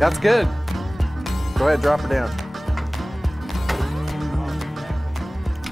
That's good. Go ahead, drop her down.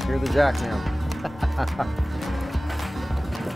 Hear the jack now.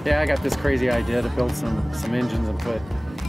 Yeah, I got this crazy idea to build some some engines and put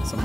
some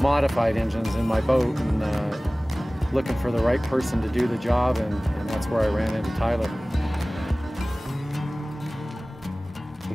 modified engines in my boat, and uh, looking for the right person to do the job, and, and that's where I ran into Tyler.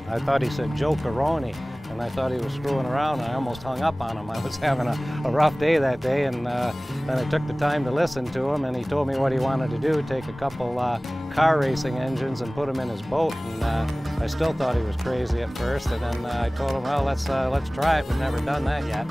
I thought he said Joe Garone, and I thought he was screwing around. I almost hung up on him. I was having a, a rough day that day, and uh, then I took the time to listen to him, and he told me what he wanted to do, take a couple uh, car racing engines and put them in his boat. And uh, I still thought he was crazy at first, and then uh, I told him, well, let's, uh, let's try it. We've never done that yet.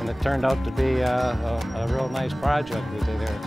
And it turned out to be uh, a, a real nice project we did here.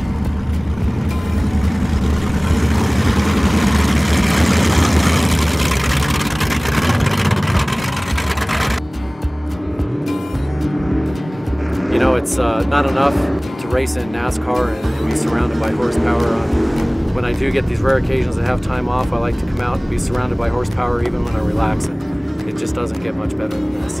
You know, it's uh, not enough to race in NASCAR and, be surrounded by horsepower. Um, when I do get these rare occasions to have time off, I like to come out and be surrounded by horsepower even when I relax. It, it just doesn't get much better than this.